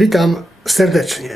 Witam serdecznie.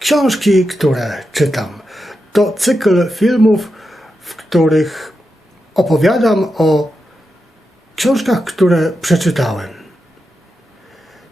Książki, które czytam, to cykl filmów, w których opowiadam o książkach, które przeczytałem.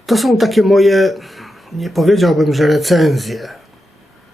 To są takie moje, nie powiedziałbym, że recenzje,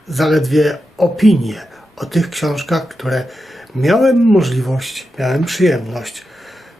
zaledwie opinie o tych książkach, które miałem możliwość, miałem przyjemność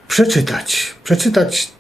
przeczytać. Przeczytać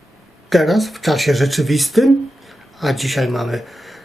teraz, w czasie rzeczywistym, a dzisiaj mamy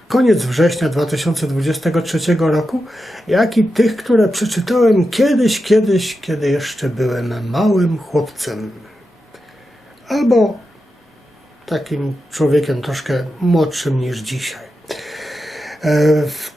koniec września 2023 roku, jak i tych, które przeczytałem kiedyś, kiedyś, kiedy jeszcze byłem małym chłopcem. Albo takim człowiekiem troszkę młodszym niż dzisiaj. E, W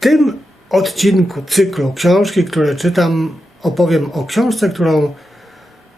tym odcinku cyklu książki, które czytam, opowiem o książce, którą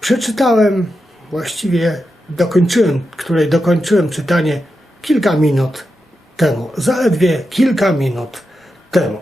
przeczytałem, właściwie dokończyłem, której dokończyłem czytanie kilka minut temu, zaledwie kilka minut temu.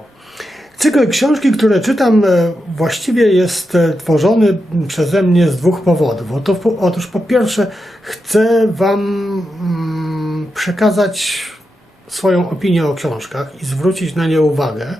Cykl książki, które czytam, e, właściwie jest e, tworzony przeze mnie z dwóch powodów. Otóż po pierwsze, chcę Wam mm, przekazać swoją opinię o książkach i zwrócić na nie uwagę,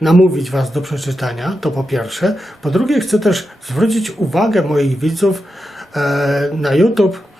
namówić Was do przeczytania, to po pierwsze. Po drugie, chcę też zwrócić uwagę moich widzów e, na YouTube,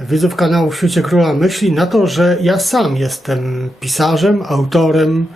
widzów kanału w świecie Króla Myśli, na to, że ja sam jestem pisarzem, autorem,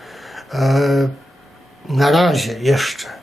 e, na razie jeszcze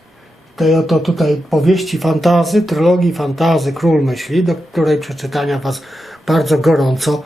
tej oto tutaj powieści fantazy, trylogii fantazy Król Myśli, do której przeczytania Was bardzo gorąco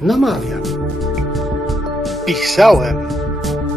namawiam. Pisałem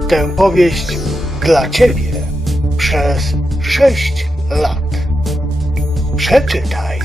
tę powieść dla Ciebie przez sześć lat. Przeczytaj.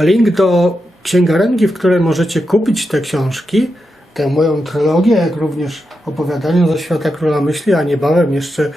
Link do księgarenki, w której możecie kupić te książki, tę moją trylogię, jak również opowiadanie ze świata Króla Myśli, a niebawem jeszcze,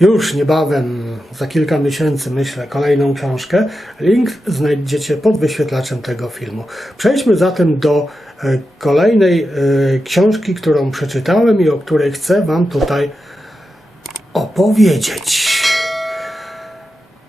już niebawem, za kilka miesięcy myślę, kolejną książkę. Link znajdziecie pod wyświetlaczem tego filmu. Przejdźmy zatem do e, kolejnej e, książki, którą przeczytałem i o której chcę Wam tutaj opowiedzieć.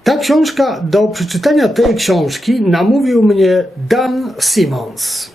Ta książka, do przeczytania tej książki namówił mnie Dan Simmons.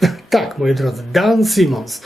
Tak, moi drodzy, Dan Simmons.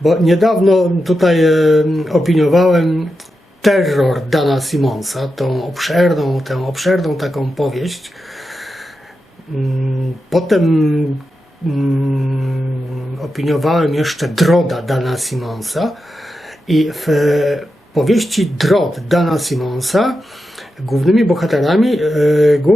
Bo niedawno tutaj opiniowałem terror Dana Simmonsa, tą obszerną, tę obszerną taką powieść. Mm, Potem mm, opiniowałem jeszcze Droda Dana Simmonsa i w e, powieści Drod Dana Simmonsa głównymi bohaterami, e,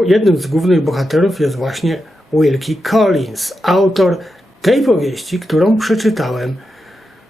jednym z głównych bohaterów jest właśnie Wilkie Collins, autor tej powieści, którą przeczytałem,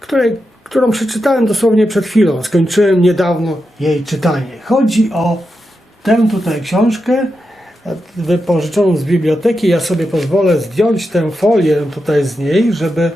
której, którą przeczytałem dosłownie przed chwilą. Skończyłem niedawno jej czytanie. Chodzi o tę tutaj książkę wypożyczoną z biblioteki. Ja sobie pozwolę zdjąć tę folię tutaj z niej, żeby e,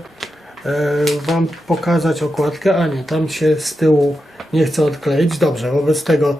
Wam pokazać okładkę. A nie, tam się z tyłu nie chcę odkleić. Dobrze, wobec tego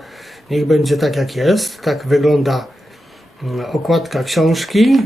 niech będzie tak jak jest. Tak wygląda mm, okładka książki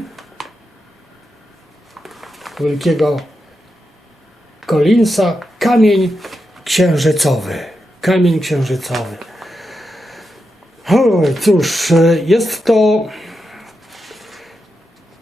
wielkiego Collinsa Kamień księżycowy. Kamień księżycowy. Oj, cóż, jest to,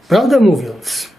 prawdę mówiąc,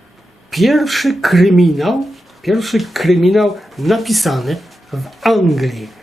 pierwszy kryminał, pierwszy kryminał napisany w Anglii.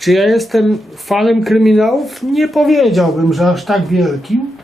Czy ja jestem fanem kryminałów? Nie powiedziałbym, że aż tak wielkim.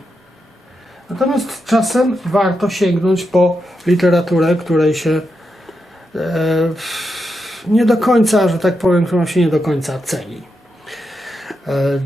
Natomiast czasem warto sięgnąć po literaturę, której się e, nie do końca, że tak powiem, którą się nie do końca ceni. E,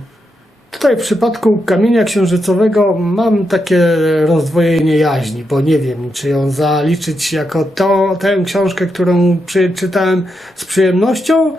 tutaj w przypadku kamienia księżycowego mam takie rozdwojenie jaźni, bo nie wiem, czy ją zaliczyć jako to, tę książkę, którą przeczytałem z przyjemnością,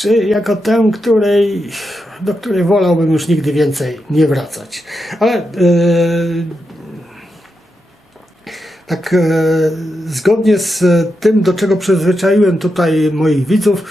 czy jako tę, której, do której wolałbym już nigdy więcej nie wracać. Ale e, tak e, zgodnie z tym, do czego przyzwyczaiłem tutaj moich widzów,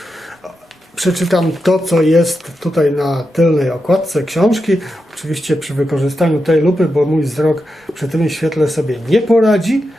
przeczytam to, co jest tutaj na tylnej okładce książki. Oczywiście przy wykorzystaniu tej lupy, bo mój wzrok przy tym świetle sobie nie poradzi.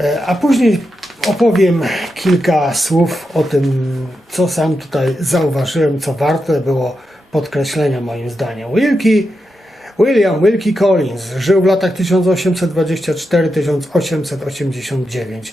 E, A później opowiem kilka słów o tym, co sam tutaj zauważyłem, co warte było podkreślenia moim zdaniem. Wilkie, William Wilkie Collins żył w latach 1824-1889.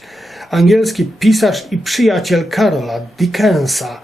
Angielski pisarz i przyjaciel Karola Dickensa.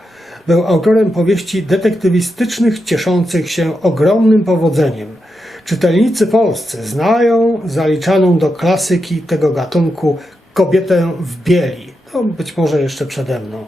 Był autorem powieści detektywistycznych cieszących się ogromnym powodzeniem. Czytelnicy polscy znają zaliczaną do klasyki tego gatunku kobietę w bieli. Być może jeszcze przede mną.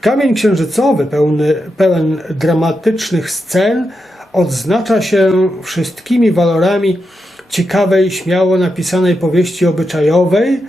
Kamień księżycowy, pełny, pełen dramatycznych scen, odznacza się wszystkimi walorami ciekawej, śmiało napisanej powieści obyczajowej,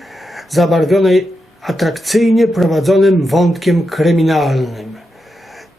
zabarwionej atrakcyjnie prowadzonym wątkiem kryminalnym.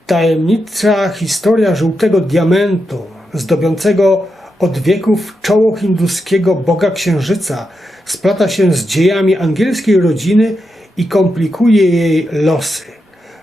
Tajemnicza historia żółtego diamentu, zdobiącego od wieków czoło hinduskiego boga księżyca, splata się z dziejami angielskiej rodziny i komplikuje jej losy.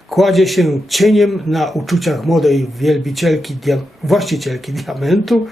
Kładzie się cieniem na uczuciach młodej wielbicielki, właścicielki diamentu,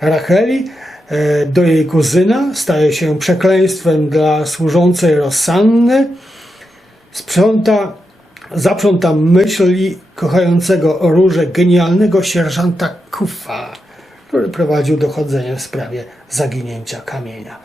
Racheli, e, do jej kuzyna, staje się przekleństwem dla służącej Rosanny, sprząta, zaprząta myśli kochającego róże genialnego sierżanta Kufa, który prowadził dochodzenie w sprawie zaginięcia kamienia.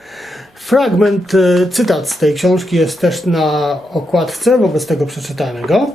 Fragment, e, cytat z tej książki jest też na okładce, wobec tego przeczytamy go.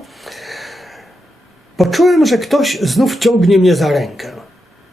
Poczułem, że ktoś znów ciągnie mnie za rękę.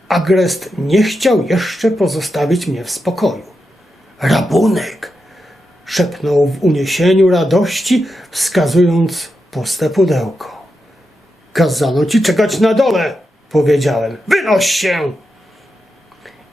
Agrest nie chciał jeszcze pozostawić mnie w spokoju. Rabunek! szepnął w uniesieniu radości, wskazując puste pudełko. Kazano ci czekać na dole, powiedziałem. Wynoś się!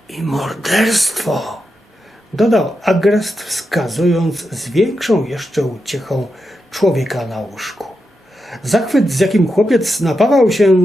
I morderstwo! Dodał Agrest, wskazując z większą jeszcze uciechą człowieka na łóżku. Zachwyt, z jakim chłopiec napawał się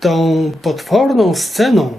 tą potworną sceną,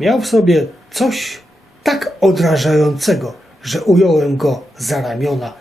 miał w sobie coś tak odrażającego, że ująłem go za ramiona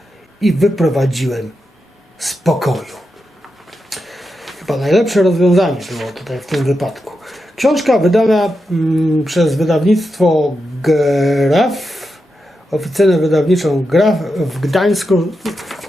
i wyprowadziłem z pokoju. Chyba najlepsze rozwiązanie było tutaj w tym wypadku. Książka wydana mm, przez wydawnictwo Graf, oficynę wydawniczą Graf w Gdańsku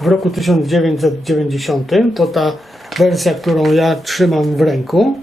w roku 1990. To ta wersja, którą ja trzymam w ręku.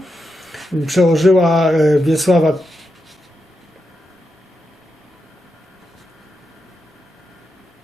Przełożyła e, Wiesława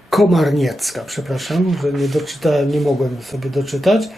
Komarniecka, przepraszam, że nie doczytałem, nie mogłem sobie doczytać.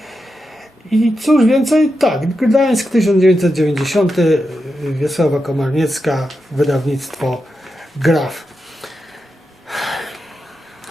I cóż więcej, tak, Gdańsk 1990, Wiesława Komarniecka, wydawnictwo Graf.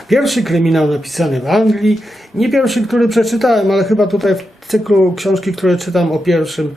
Pierwszy kryminał napisany w Anglii, nie pierwszy, który przeczytałem, ale chyba tutaj w cyklu książki, które czytam o pierwszym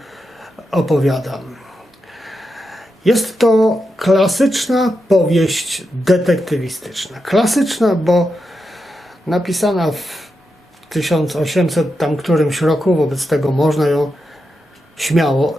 opowiadam. Jest to klasyczna powieść detektywistyczna. Klasyczna, bo napisana w 1800 tam którymś roku, wobec tego można ją śmiało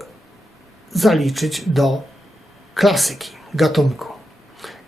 zaliczyć do klasyki gatunku.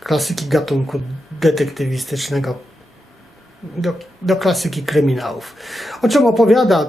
Klasyki gatunku detektywistycznego, do, do klasyki kryminałów. O czym opowiada e,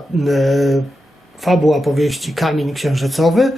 fabuła powieści Kamień Księżycowy?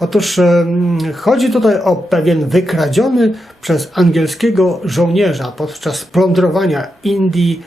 Otóż em, chodzi tutaj o pewien wykradziony przez angielskiego żołnierza podczas plądrowania Indii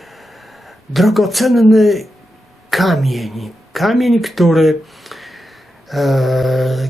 drogocenny kamień. Kamień, który e,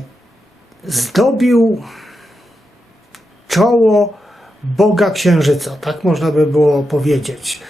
zdobił czoło Boga Księżyca, tak można by było powiedzieć.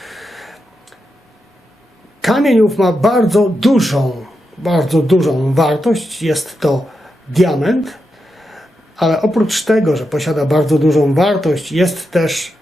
Kamień ów ma bardzo dużą, bardzo dużą wartość. Jest to diament, ale oprócz tego, że posiada bardzo dużą wartość, jest też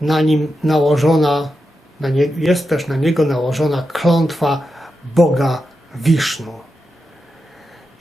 na nim nałożona, na nie, jest też na niego nałożona klątwa Boga Wisznu.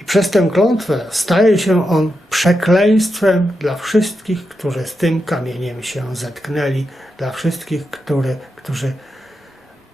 I przez tę klątwę staje się on przekleństwem dla wszystkich, którzy z tym kamieniem się zetknęli, dla wszystkich, który, którzy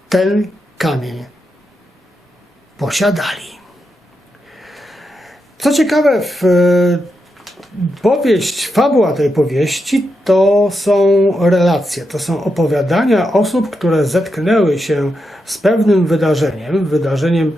ten kamień posiadali. Co ciekawe, w, powieść, fabuła tej powieści to są relacje, to są opowiadania osób, które zetknęły się z pewnym wydarzeniem, wydarzeniem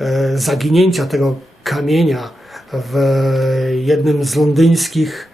e, zaginięcia tego kamienia w jednym z londyńskich,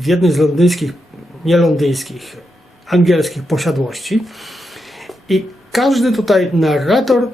w jednej z londyńskich, nie londyńskich, angielskich posiadłości. I każdy tutaj narrator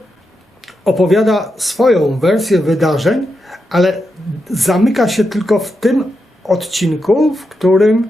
opowiada swoją wersję wydarzeń, ale zamyka się tylko w tym odcinku, w którym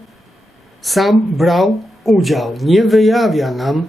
sam brał udział. Nie wyjawia nam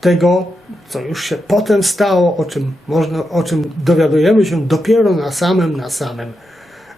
tego, co już się potem stało, o czym, można, o czym dowiadujemy się dopiero na samym, na samym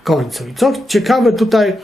końcu. I co ciekawe tutaj, e,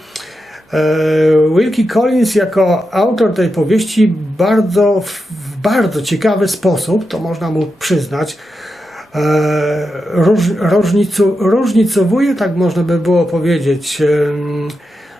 Wilkie Collins jako autor tej powieści bardzo, w bardzo ciekawy sposób, to można mu przyznać, różnicu, różnicowuje, tak można by było powiedzieć,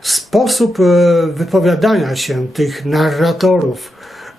sposób e, wypowiadania się tych narratorów,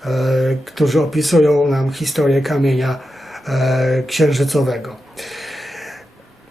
e, którzy opisują nam historię kamienia e, księżycowego.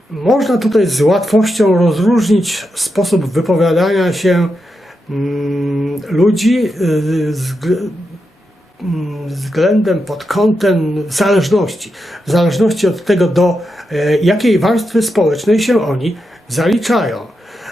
Można tutaj z łatwością rozróżnić sposób wypowiadania się mm, ludzi mm, względem pod kątem zależności. W zależności od tego, do e, jakiej warstwy społecznej się oni zaliczają.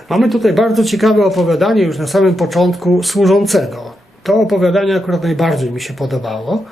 Mamy tutaj bardzo ciekawe opowiadanie już na samym początku służącego. To opowiadanie akurat najbardziej mi się podobało.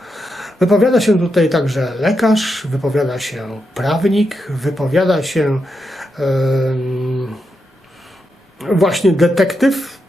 Wypowiada się tutaj także lekarz, wypowiada się prawnik, wypowiada się em, właśnie detektyw,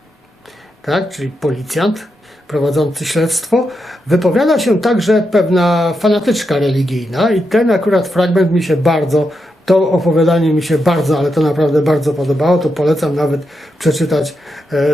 tak, czyli policjant prowadzący śledztwo. Wypowiada się także pewna fanatyczka religijna i ten akurat fragment mi się bardzo, to opowiadanie mi się bardzo, ale to naprawdę bardzo podobało, to polecam nawet przeczytać, e, e,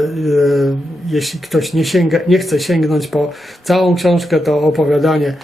jeśli ktoś nie, sięga, nie chce sięgnąć po całą książkę, to opowiadanie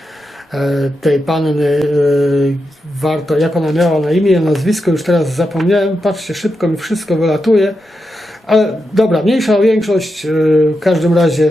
e, tej panny e, warto, jak ona miała na imię, nazwisko, już teraz zapomniałem, patrzcie, szybko mi wszystko wylatuje, ale dobra, mniejsza o większość, e, w każdym razie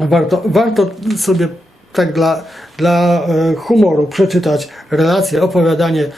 warto, warto sobie tak dla, dla e, humoru przeczytać relację, opowiadanie e,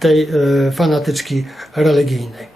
tej e, fanatyczki religijnej.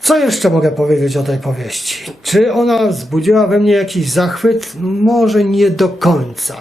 Co jeszcze mogę powiedzieć o tej powieści? Czy ona wzbudziła we mnie jakiś zachwyt? Może nie do końca.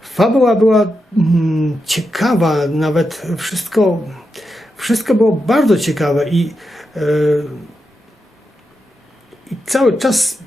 Fabuła była mm, ciekawa, nawet wszystko, wszystko było bardzo ciekawe i, e, i cały czas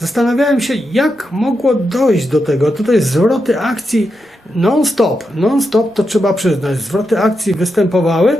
Zastanawiałem się, jak mogło dojść do tego. Tutaj zwroty akcji non-stop, non-stop to trzeba przyznać. Zwroty akcji występowały,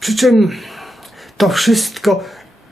przy czym to wszystko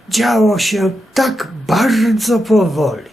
działo się tak bardzo powoli,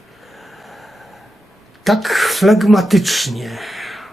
tak flegmatycznie,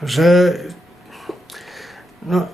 że no,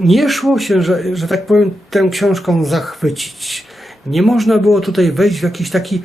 nie szło się, że, że tak powiem, tę książką zachwycić. Nie można było tutaj wejść w jakiś taki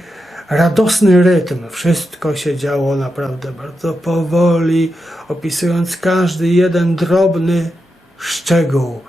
radosny rytm. Wszystko się działo naprawdę bardzo powoli, opisując każdy jeden drobny szczegół.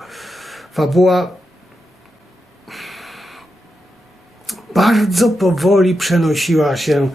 Fabuła bardzo powoli przenosiła się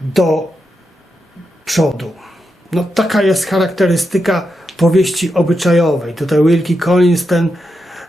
do przodu. No, taka jest charakterystyka powieści obyczajowej. Tutaj Wilkie Collins ten,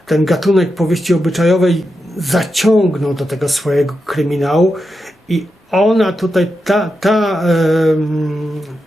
ten gatunek powieści obyczajowej zaciągnął do tego swojego kryminału i ona tutaj, ta, ta,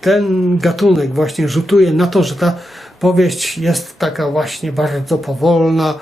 ten gatunek właśnie rzutuje na to, że ta powieść jest taka właśnie bardzo powolna.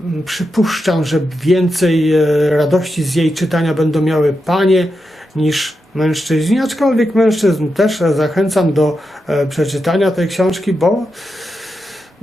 Mm, Przypuszczam, że więcej e, radości z jej czytania będą miały panie niż mężczyźni, aczkolwiek mężczyzn też zachęcam do e, przeczytania tej książki, bo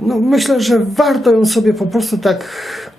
no, myślę, że warto ją sobie po prostu tak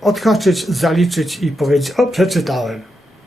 odhaczyć, zaliczyć i powiedzieć, o przeczytałem,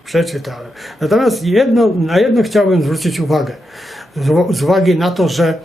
przeczytałem. Natomiast jedno, na jedno chciałbym zwrócić uwagę. Z, uwagi na to, że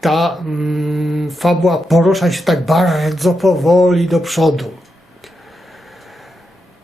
ta mm, fabuła porusza się tak bardzo powoli do przodu.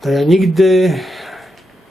To ja nigdy,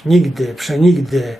nigdy, przenigdy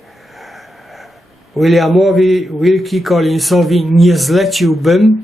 Williamowi Wilkie Collinsowi nie zleciłbym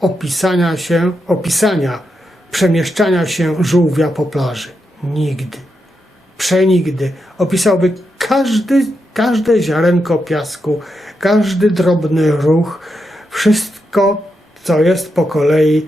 opisania się, opisania przemieszczania się żółwia po plaży. Nigdy. Przenigdy. Opisałby każdy, każde ziarenko piasku, każdy drobny ruch, wszystko, co jest po kolei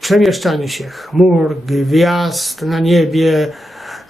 przemieszczanie się chmur, gwiazd na niebie,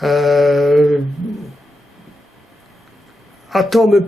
e, atomy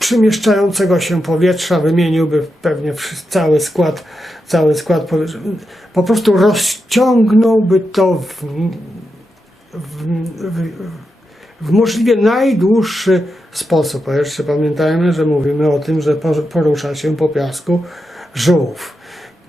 przemieszczającego się powietrza, wymieniłby pewnie cały skład, cały skład powietrza. Po prostu rozciągnąłby to w, w, w, w możliwie najdłuższy sposób. A jeszcze pamiętajmy, że mówimy o tym, że por- porusza się po piasku żółw.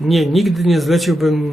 Nie, nigdy nie zleciłbym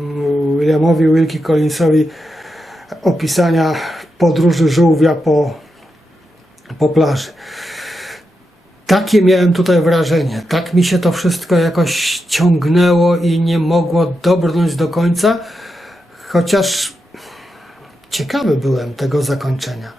Williamowi Wilkie Collinsowi opisania podróży żółwia po, po plaży. Takie miałem tutaj wrażenie. Tak mi się to wszystko jakoś ciągnęło i nie mogło dobrnąć do końca, chociaż ciekawy byłem tego zakończenia.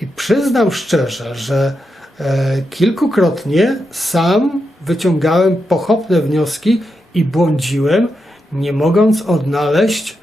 I przyznam szczerze, że e, kilkukrotnie sam wyciągałem pochopne wnioski i błądziłem, nie mogąc odnaleźć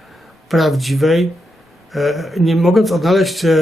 prawdziwej, e, nie mogąc odnaleźć e, e,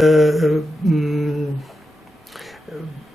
mm,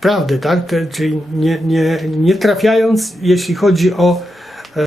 prawdy, tak? Te, czyli nie, nie, nie trafiając, jeśli chodzi o e,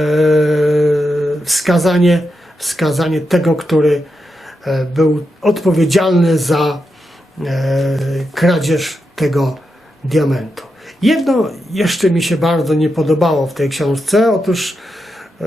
wskazanie, wskazanie tego, który e, był odpowiedzialny za e, kradzież tego diamentu. Jedno jeszcze mi się bardzo nie podobało w tej książce, otóż e,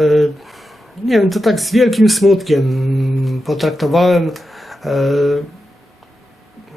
nie wiem, to tak z wielkim smutkiem potraktowałem e,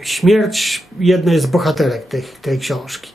śmierć jednej z bohaterek tej, tej książki.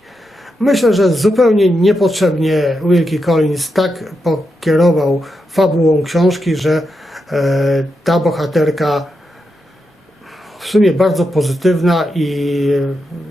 Myślę, że zupełnie niepotrzebnie Wilkie Collins tak pokierował fabułą książki, że e, ta bohaterka w sumie bardzo pozytywna i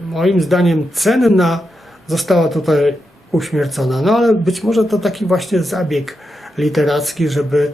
e, moim zdaniem cenna została tutaj uśmiercona. No ale być może to taki właśnie zabieg literacki, żeby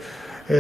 e,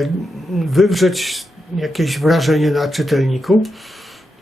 wywrzeć jakieś wrażenie na czytelniku.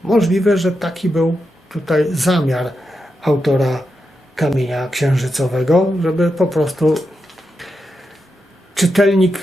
Możliwe, że taki był tutaj zamiar autora kamienia księżycowego, żeby po prostu czytelnik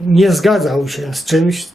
nie zgadzał się z czymś,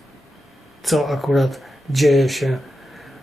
co akurat dzieje się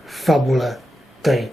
w fabule tej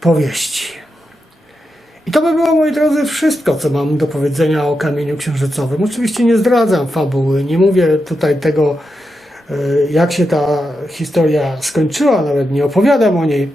powieści. I to by było, moi drodzy, wszystko, co mam do powiedzenia o kamieniu księżycowym. Oczywiście nie zdradzam fabuły, nie mówię tutaj tego, jak się ta historia skończyła, nawet nie opowiadam o niej.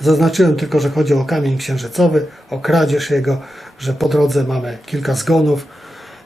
Zaznaczyłem tylko, że chodzi o kamień księżycowy, o kradzież jego, że po drodze mamy kilka zgonów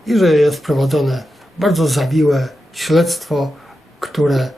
i że jest prowadzone bardzo zawiłe śledztwo, które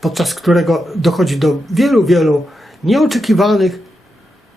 podczas którego dochodzi do wielu, wielu nieoczekiwanych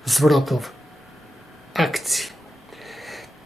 zwrotów.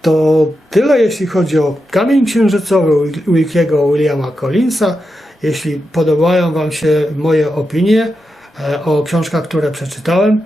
To tyle, jeśli chodzi o kamień księżycowy Wilkiego Williama Collinsa. Jeśli podobają Wam się moje opinie e, o książkach, które przeczytałem,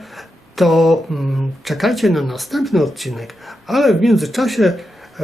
to mm, czekajcie na następny odcinek, ale w międzyczasie e,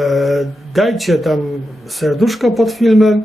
dajcie tam serduszko pod filmem,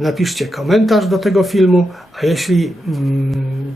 napiszcie komentarz do tego filmu, a jeśli mm,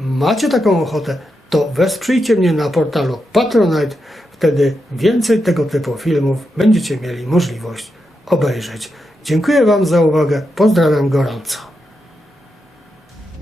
macie taką ochotę, to wesprzyjcie mnie na portalu Patronite. Wtedy więcej tego typu filmów będziecie mieli możliwość obejrzeć. Dziękuję Wam za uwagę. Pozdrawiam gorąco.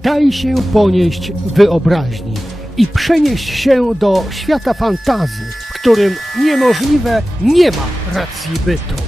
Daj się ponieść wyobraźni i przenieść się do świata fantazy, w którym niemożliwe nie ma racji bytu.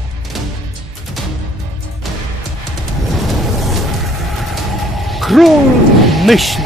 Król myśli.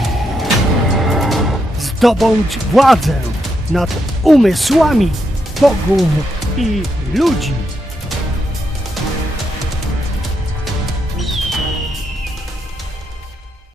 Zdobądź władzę nad umysłami bogów i ludzi.